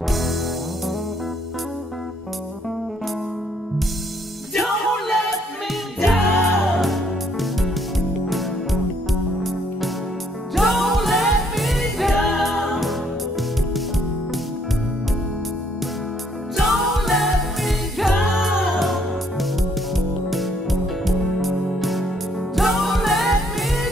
Don't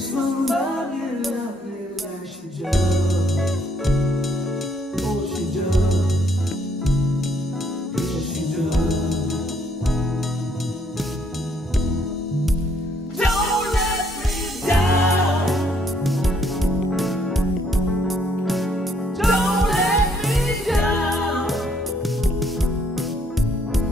And if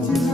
Música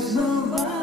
guess nobody